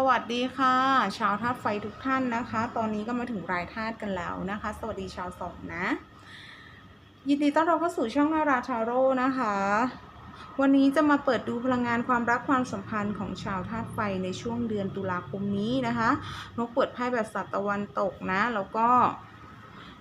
สวัสดีค่ะ ชาวธาตุไฟทุกท่านนะคะ ตอนนี้ก็มาถึงรายธาตุกันแล้วนะคะ สวัสดีชาวสองนะ ยินดีต้อนรับเข้าสู่ช่องนาราทาโร่นะคะ วันนี้จะมาเปิดดูพลังงานความรักความสัมพันธ์ของชาวธาตุไฟในช่วงเดือนตุลาคมนี้นะคะนกเปิดไพ่แบบสัตว์ตะวันตกนะ แล้วก็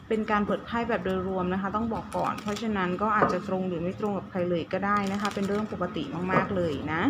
เป็นการเปิดไพ่แบบโดยรวมนะคะ ต้องบอกก่อน เพราะฉะนั้นก็อาจจะตรงหรือไม่ตรงกับใครเลยก็ได้นะคะ เป็นเรื่องปกติมากๆเลยนะ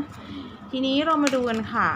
ทีนี้เรามาดูกันค่ะ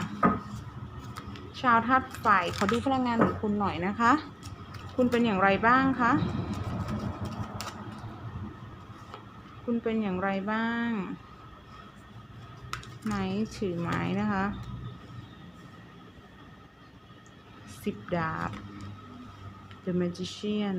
ชาวธาตุไฟขอดูพลังงานของคุณหน่อยนะคะ คุณเป็นอย่างไรบ้างคะ คุณเป็นอย่างไรบ้างไม้ถือไม้นะคะสิบดาบ The Magician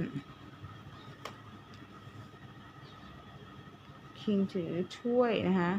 King ถือถ้วยนะคะ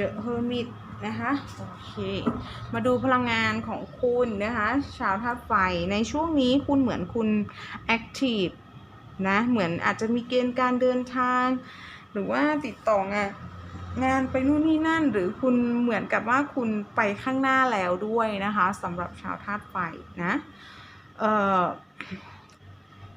เจอเฮอร์มิตนะคะโอเคมาดูพลังงานของคุณนะคะชาวธาตุไฟในช่วงนี้คุณเหมือนคุณแอคทีฟนะเหมือนอาจจะมีเกณฑ์การเดินทาง หรือว่าติดต่องานงานไปนู่นนี่นั่น หรือคุณเหมือนกับว่าคุณไปข้างหน้าแล้วด้วยนะคะสำหรับชาวธาตุไฟนะเอ่อ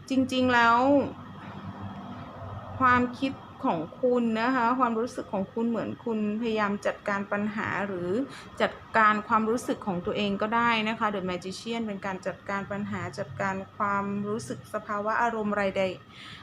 จริงๆแล้ว ความคิด ของคุณนะคะ ความรู้สึกของคุณเหมือนคุณพยายามจัดการปัญหาหรือจัดการความรู้สึกของตัวเองก็ได้นะคะ The Magician เป็นการจัดการปัญหาจัดการความรู้สึกสภาวะอารมณ์อะไรใด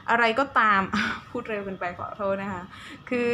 อะไรก็ตาม พูดเร็วเกินไปขอโทษนะคะ คือ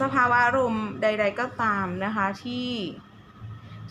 สภาวะอารมณ์ใด ๆ ก็ตามนะคะที่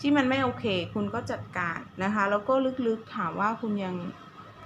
ที่มันไม่โอเค คุณก็จัดการนะคะ แล้วก็ลึกๆถามว่าคุณยัง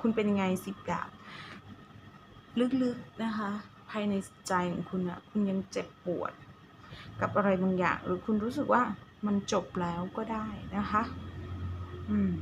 คุณเป็นยังไงสิบดาบ ลึกๆนะคะ ภายในใจของคุณอะคุณยังเจ็บปวด กับอะไรบางอย่าง หรือคุณรู้สึกว่ามันจบแล้วก็ได้นะคะ อืม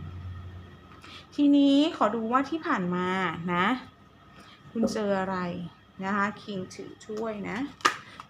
ทีนี้ขอดูว่าที่ผ่านมานะ คุณเจออะไรนะคะ คิงถือช่วยนะ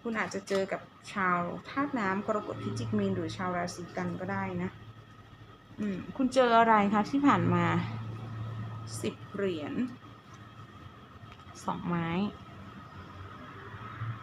คุณอาจจะเจอกับชาวธาตุน้ำกรกฎพิจิกมีนหรือชาวราศีกันก็ได้นะ อืม คุณเจออะไรคะที่ผ่านมาสิบเหรียญ สองไม้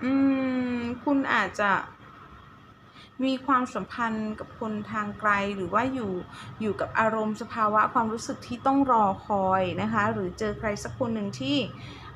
อืม คุณอาจจะมีความสัมพันธ์กับคนทางไกลหรือว่าอยู่อยู่กับอารมณ์สภาวะความรู้สึกที่ต้องรอคอยนะคะ หรือเจอใครสักคนหนึ่งที่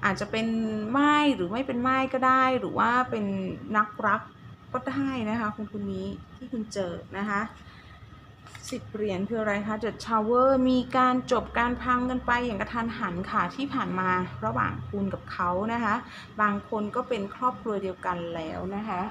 อาจจะเป็นไม้หรือไม่เป็นไม้ก็ได้ หรือว่าเป็นนักรักก็ได้นะคะคุณคนนี้ที่คุณเจอนะคะ สิบเหรียญคืออะไรคะ The Tower มีการจบการพังกันไปอย่างกระทันหันค่ะที่ผ่านมาระหว่างคุณกับเขานะคะ บางคนก็เป็นครอบครัวเดียวกันแล้วนะคะ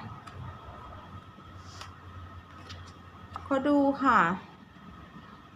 ขอดูค่ะ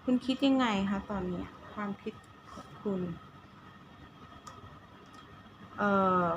คุณคิดยังไงคะตอนนี้ความคิดของคุณ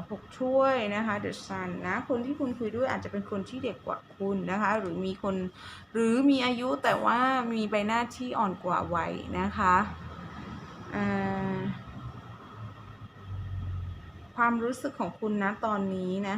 หกถ้วยนะคะ The Sun นะคนที่คุณคุยด้วยอาจจะเป็นคนที่เด็กกว่าคุณนะคะ หรือมีคนหรือมีอายุแต่ว่ามีใบหน้าที่อ่อนกว่าวัยนะคะความรู้สึกของคุณนะตอนนี้นะ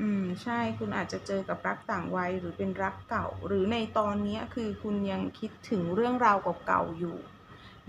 อืมใช่คุณอาจจะเจอกับรักต่างวัยหรือเป็นรักเก่า หรือในตอนนี้คือคุณยังคิดถึงเรื่องราวเก่าๆอยู่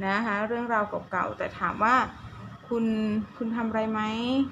นะคะเรื่องราวเก่าๆแต่ถามว่า คุณคุณทำอะไรไหม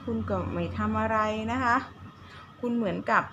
คุณก็ไม่ทำอะไรนะคะ คุณเหมือนกับ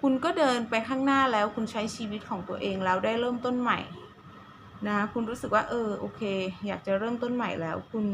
คุณก็เดินไปข้างหน้าแล้ว คุณใช้ชีวิตของตัวเองแล้วได้เริ่มต้นใหม่นะคุณรู้สึกว่าเออโอเค อยากจะเริ่มต้นใหม่แล้ว คุณ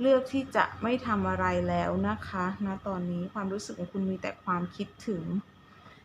เลือกที่จะไม่ทำอะไรแล้วนะคะณตอนนี้ความรู้สึกของคุณมีแต่ความคิดถึง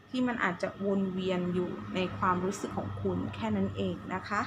ที่มันอาจจะวนเวียนอยู่ในความรู้สึกของคุณแค่นั้นเองนะคะ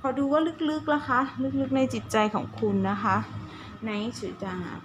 ขอดูว่าลึกๆล่ะคะ ลึกๆในจิตใจของคุณนะคะ ในสือดาบ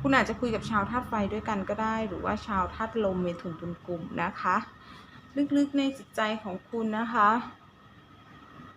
คุณอาจจะคุยกับชาวธาตุไฟด้วยกันก็ได้ หรือว่าชาวธาตุลมเมถุนตุลกลุ่มนะคะ ลึกๆในจิตใจของคุณนะคะ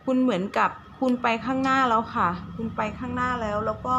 คุณเหมือนกับคุณไปข้างหน้าแล้วค่ะ คุณไปข้างหน้าแล้วแล้วก็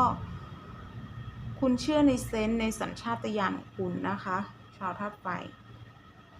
คุณเชื่อในเซนในสัญชาตญาณของคุณนะคะ ชาวธาตุไฟ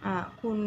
อ่าคุณ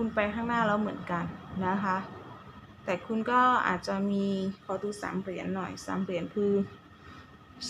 คุณไปข้างหน้าแล้วเหมือนกันนะคะ แต่คุณก็อาจจะมีขอดูสามเหรียญหน่อยสามเหรียญคือ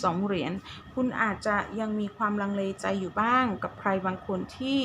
สองเหรียญคุณอาจจะยังมีความลังเลใจอยู่บ้างกับใครบางคนที่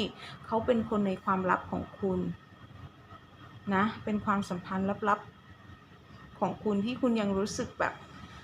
เขาเป็นคนในความลับของคุณนะเป็นความสัมพันธ์ลับๆของคุณที่คุณยังรู้สึกแบบ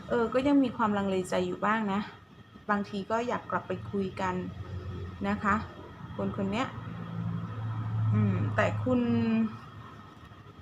เออก็ยังมีความลังเลใจอยู่บ้างนะ บางทีก็อยากกลับไปคุยกันนะคะ คนคนเนี้ย อืม แต่คุณ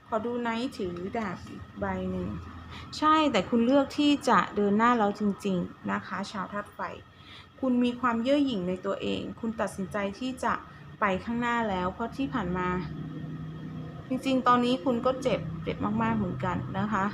ขอดูไนท์ถือดาบอีกใบหนึ่ง ใช่แต่คุณเลือกที่จะเดินหน้าแล้วจริง ๆ นะคะ ชาวธาตุไฟ คุณมีความเย่อหยิ่งในตัวเอง คุณตัดสินใจที่จะไปข้างหน้าแล้ว เพราะที่ผ่านมา จริงๆ ตอนนี้คุณก็เจ็บเจ็บมากๆเหมือนกันนะคะ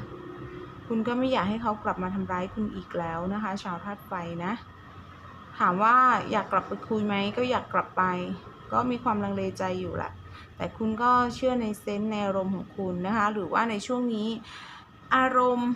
คุณก็ไม่อยากให้เขากลับมาทำร้ายคุณอีกแล้วนะคะ ชาวธาตุไฟนะ ถามว่าอยากกลับไปคุยไหมก็อยากกลับไป ก็มีความลังเลใจอยู่แหละ แต่คุณก็เชื่อในเซนส์ในอารมณ์ของคุณนะคะ หรือว่าในช่วงนี้อารมณ์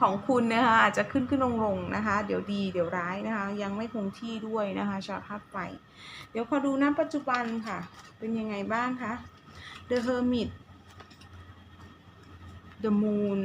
ของคุณนะคะอาจจะขึ้นขึ้นลงลงนะคะ เดี๋ยวดีเดี๋ยวร้ายนะคะ ยังไม่คงที่ด้วยนะคะชาวธาตุไฟเดี๋ยวขอดูณปัจจุบันค่ะ เป็นยังไงบ้างคะ The Hermit The Moon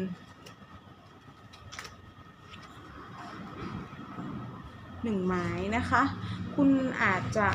หนึ่งไม้นะคะ คุณอาจจะ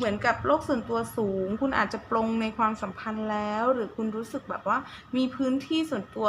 เหมือนกับโลกส่วนตัวสูง คุณอาจจะปลงในความสัมพันธ์แล้ว หรือคุณรู้สึกแบบว่ามีพื้นที่ส่วนตัว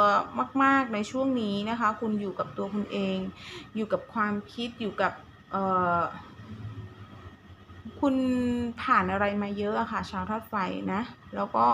มาก ๆในช่วงนี้นะคะ คุณอยู่กับตัวคุณเอง อยู่กับความคิดอยู่กับคุณผ่านอะไรมาเยอะอะค่ะ ชาวธาตุไฟนะ แล้วก็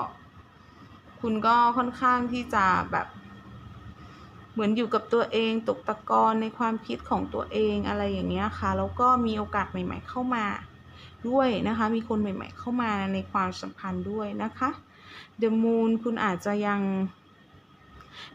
คุณก็ค่อนข้างที่จะแบบเหมือนอยู่กับตัวเองตกตะกอนในความคิดของตัวเองอะไรอย่างเงี้ยค่ะ แล้วก็มีโอกาสใหม่ ๆ เข้ามา ด้วยนะคะ มีคนใหม่ๆเข้ามาในความสัมพันธ์ด้วยนะคะ The Moon คุณอาจจะยัง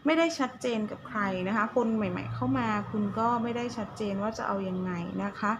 ไม่ได้ชัดเจนกับใครนะคะ คนใหม่ ๆ เข้ามาคุณก็ไม่ได้ชัดเจนว่าจะเอายังไงนะคะ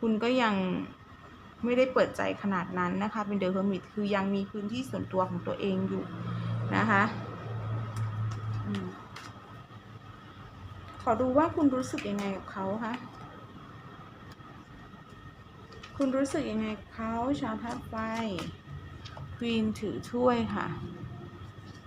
คุณก็ยังไม่ได้เปิดใจขนาดนั้นนะคะ เป็น The Hermit คือยังมีพื้นที่ส่วนตัวของตัวเองอยู่นะคะขอดูว่าคุณรู้สึกยังไงกับเขาคะ คุณรู้สึกยังไงเขาชาวธาตุไฟควีนถือถ้วยค่ะ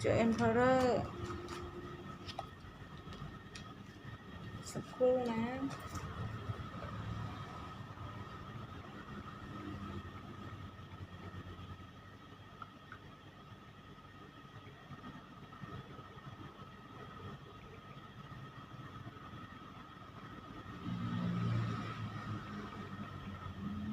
เจอ Emperor สักครู่นะ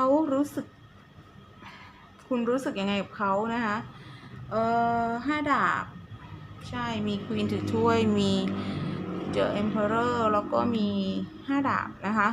เขารู้สึก คุณรู้สึกยังไงกับเขานะคะ เอ่อห้าดาบ ใช่ มีควีนถือถ้วย มีเจอ Emperor แล้วก็มีห้าดาบนะคะ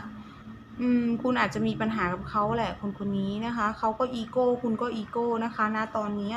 อืม คุณอาจจะมีปัญหากับเขาแหละ คนคนนี้นะคะ เขาก็อีโก้ คุณก็อีโก้นะคะ ณ ตอนนี้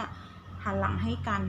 หันหลังให้กัน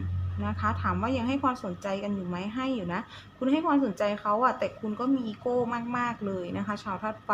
นะคะ ถามว่ายังให้ความสนใจกันอยู่ไหมให้อยู่นะ คุณให้ความสนใจเขาอะแต่คุณก็มีอีโก้มาก ๆ เลยนะคะ ชาวธาตุไฟ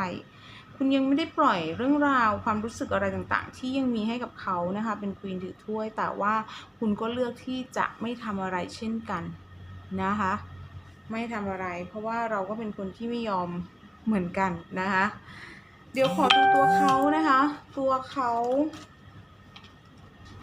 คุณยังไม่ได้ปล่อยเรื่องราวความรู้สึกอะไรต่างๆ ที่ยังมีให้กับเขานะคะ เป็นควีนถือถ้วย แต่ว่าคุณก็เลือกที่จะไม่ทำอะไรเช่นกันนะคะ ไม่ทำอะไร เพราะว่าเราก็เป็นคนที่ไม่ยอมเหมือนกันนะคะ เดี๋ยวขอดูตัวเขานะคะ ตัวเขา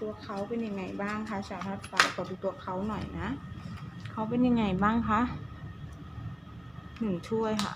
ตัวเขาเป็นยังไงบ้างคะชาวธาตุไฟขอดูตัวเขาหน่อยนะ เขาเป็นยังไงบ้างคะหนึ่งถ้วยค่ะ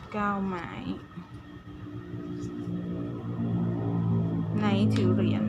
เก้าไม้ไหนถือเหรียญ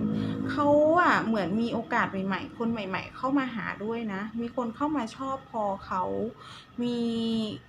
เขาอะเหมือนมีโอกาสใหม่ๆ คนใหม่ ๆ เข้ามาหาด้วยนะ มีคนเข้ามาชอบพอเขา มี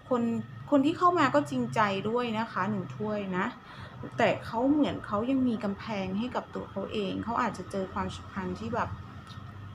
คนคนที่เข้ามาก็จริงใจด้วยนะคะหนึ่งถ้วยนะ แต่เขาเหมือนเขายังมีกำแพงให้กับตัวเขาเอง เขาอาจจะเจอความสัมพันธ์ที่แบบ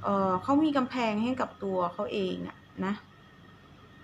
เออเขามีกำแพงให้กับตัวเขาเองอะนะ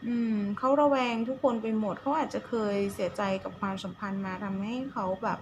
อืมเขาระแวงทุกคนไปหมดเขาอาจจะเคยเสียใจกับความสัมพันธ์มาทำให้เขาแบบ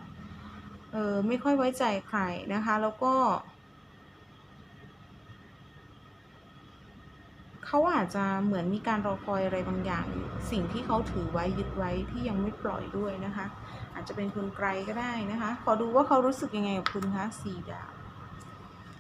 เออไม่ค่อยไว้ใจใครนะคะ แล้วก็เขาอาจจะเหมือนมีการรอคอยอะไรบางอย่าง สิ่งที่เขาถือไว้ยึดไว้ที่ยังไม่ปล่อยด้วยนะคะ อาจจะเป็นคนไกลก็ได้นะคะ ขอดูว่าเขารู้สึกยังไงกับคุณคะสี่ดาบ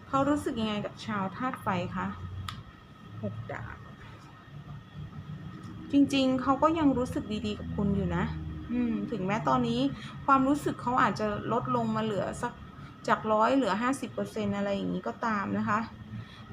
เขารู้สึกยังไงกับชาวธาตุไฟคะหกดาบ จริง ๆ เขาก็ยังรู้สึกดีๆ กับคุณอยู่นะ อืม ถึงแม้ตอนนี้ความรู้สึกเขาอาจจะลดลงมาเหลือสักจากร้อยเหลือห้าสิบเปอร์เซ็นอะไรอย่างนี้ก็ตามนะคะ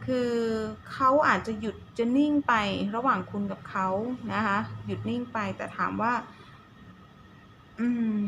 คือเขาอาจจะหยุดจะนิ่งไประหว่างคุณกับเขานะคะ หยุดนิ่งไปแต่ถามว่า อืม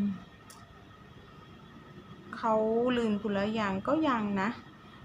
เขาลืมคุณแล้วยังก็ยังนะ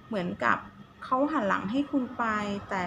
เหมือนกับเขาหันหลังให้คุณไปแต่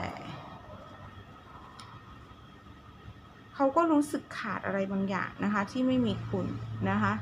เขาก็รู้สึกขาดอะไรบางอย่างนะคะที่ไม่มีคุณนะคะ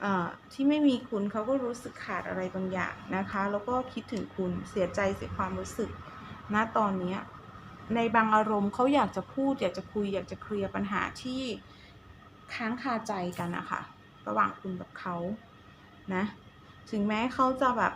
เอ่อที่ไม่มีคุณเขาก็รู้สึกขาดอะไรบางอย่างนะคะ แล้วก็คิดถึงคุณเสียใจเสียความรู้สึกณตอนนี้ในบางอารมณ์เขาอยากจะพูด อยากจะคุย อยากจะเคลียร์ปัญหาที่ค้างคาใจกันนะคะระหว่างคุณกับเขานะถึงแม้เขาจะแบบ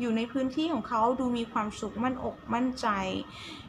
อยู่ในพื้นที่ของเขาดูมีความสุขมั่นอกมั่นใจ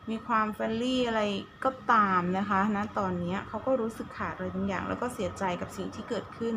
มีความเฟรนลี่อะไรก็ตามนะคะนะตอนนี้เขาก็รู้สึกขาดอะไรบางอย่าง แล้วก็เสียใจกับสิ่งที่เกิดขึ้น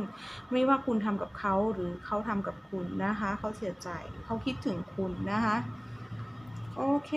ไม่ว่าคุณทำกับเขาหรือเขาทำกับคุณนะคะเขาเสียใจเขาคิดถึงคุณนะคะโอเค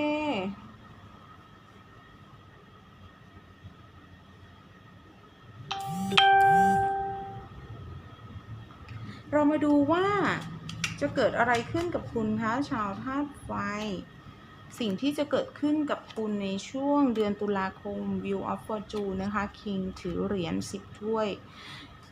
เรามาดูว่า จะเกิดอะไรขึ้นกับคุณคะชาวธาตุไฟ สิ่งที่จะเกิดขึ้นกับคุณในช่วงเดือนตุลาคม View of Fortune นะคะ King ถือเหรียญ10ถ้วย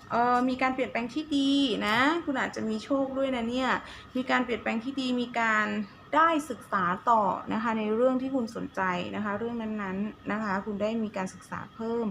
เอ่อมีการเปลี่ยนแปลงที่ดีนะ คุณอาจจะมีโชคด้วยนะเนี่ย มีการเปลี่ยนแปลงที่ดี มีการได้ศึกษาต่อนะคะ ในเรื่องที่คุณสนใจนะคะ เรื่องนั้นๆนะคะ คุณได้มีการศึกษาเพิ่ม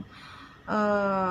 เอ่อ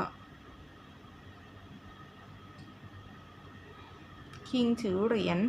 คิงถือเหรียญ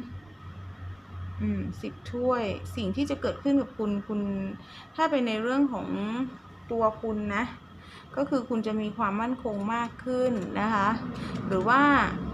อืมสิบถ้วย สิ่งที่จะเกิดขึ้นกับคุณคุณ ถ้าเป็นในเรื่องของตัวคุณนะ ก็คือคุณจะมีความมั่นคงมากขึ้นนะคะ หรือว่า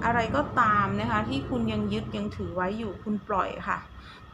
อะไรก็ตามนะคะ ที่คุณยังยึดยังถือไว้อยู่คุณปล่อยค่ะ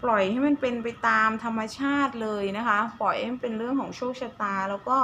ปล่อยให้มันเป็นไปตามธรรมชาติเลยนะคะ ปล่อยให้มันเป็นเรื่องของโชคชะตา แล้วก็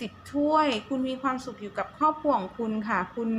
สิบถ้วย คุณมีความสุขอยู่กับครอบครัวของคุณค่ะ คุณ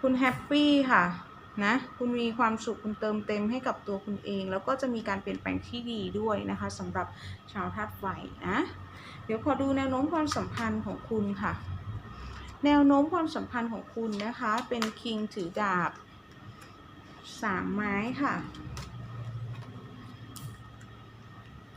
คุณแฮปปี้ค่ะ นะคุณมีความสุขคุณเติมเต็มให้กับตัวคุณเอง แล้วก็จะมีการเปลี่ยนแปลงที่ดีด้วยนะคะสำหรับชาวธาตุไฟนะเดี๋ยวขอดูแนวโน้มความสัมพันธ์ของคุณค่ะ แนวโน้มความสัมพันธ์ของคุณนะคะ เป็นคิงถือดาบสามไม้ค่ะ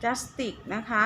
justice นะคะ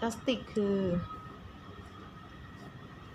justice คือ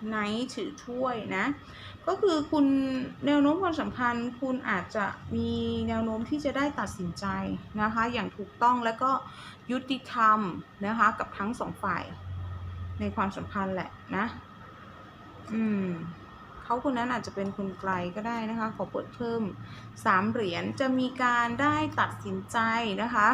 ไนท์ถือถ้วยนะ ก็คือคุณแนวโน้มความสัมพันธ์ คุณอาจจะมีแนวโน้มที่จะได้ตัดสินใจนะคะ อย่างถูกต้องและก็ยุติธรรมนะคะกับทั้งสองฝ่ายในความสัมพันธ์แหละนะ อืมเขาคนนั้นอาจจะเป็นคนไกลก็ได้นะคะ ขอเปิดเพิ่มสามเหรียญจะมีการได้ตัดสินใจนะคะ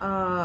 เอ่อ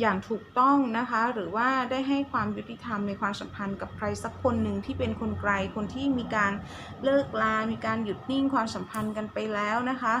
อย่างถูกต้องนะคะ หรือว่าได้ให้ความยุติธรรมในความสัมพันธ์กับใครสักคนหนึ่งที่เป็นคนไกลคนที่มีการเลิกลา มีการหยุดนิ่งความสัมพันธ์กันไปแล้วนะคะ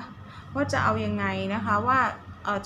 ว่าจะเอายังไงนะคะว่า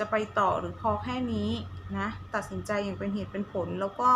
จะไปต่อหรือพอแค่นี้นะตัดสินใจอย่างเป็นเหตุเป็นผลแล้วก็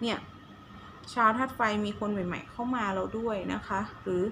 เนี่ยชาวธาตุไฟมีคนใหม่ ๆ เข้ามาแล้วด้วยนะคะ หรือ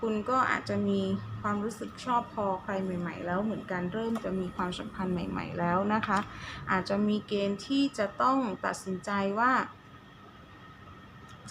คุณก็อาจจะมีความรู้สึกชอบพอใครใหม่ ๆ แล้วเหมือนกันเริ่มจะมีความสัมพันธ์ใหม่ ๆ แล้วนะคะ อาจจะมีเกณฑ์ที่จะต้องตัดสินใจว่า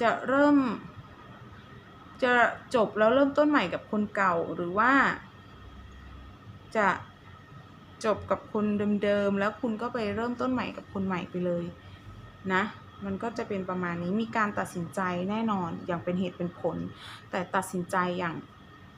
จะเริ่ม จะจบแล้วเริ่มต้นใหม่กับคนเก่าหรือว่า จะจบกับคนเดิมๆแล้วคุณก็ไปเริ่มต้นใหม่กับคนใหม่ไปเลยนะ มันก็จะเป็นประมาณนี้มีการตัดสินใจแน่นอนอย่างเป็นเหตุเป็นผล แต่ตัดสินใจอย่าง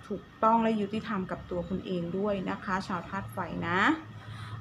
ถูกต้องและยุติธรรมกับตัวคุณเองด้วยนะคะ ชาวธาตุไฟนะ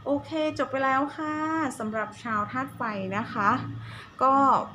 โอเค จบไปแล้วค่ะสำหรับชาวธาตุไฟนะคะ ก็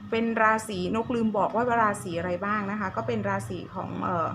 เป็นราศีนกลืมบอกว่าราศีอะไรบ้างนะคะ ก็เป็นราศีของเอ่อ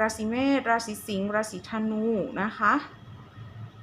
ราศีเมษราศีสิงห์ราศีธนูนะคะ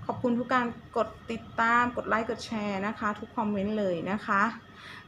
ขอบคุณทุกการกดติดตามกดไลค์กดแชร์นะคะ ทุกคอมเมนต์เลยนะคะ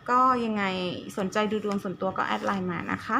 ก็ยังไงสนใจดูดวงส่วนตัวก็แอดไลน์มานะคะ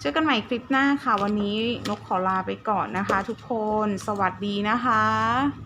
เจอกันใหม่คลิปหน้าค่ะ วันนี้นกขอลาไปก่อนนะคะ ทุกคนสวัสดีนะคะ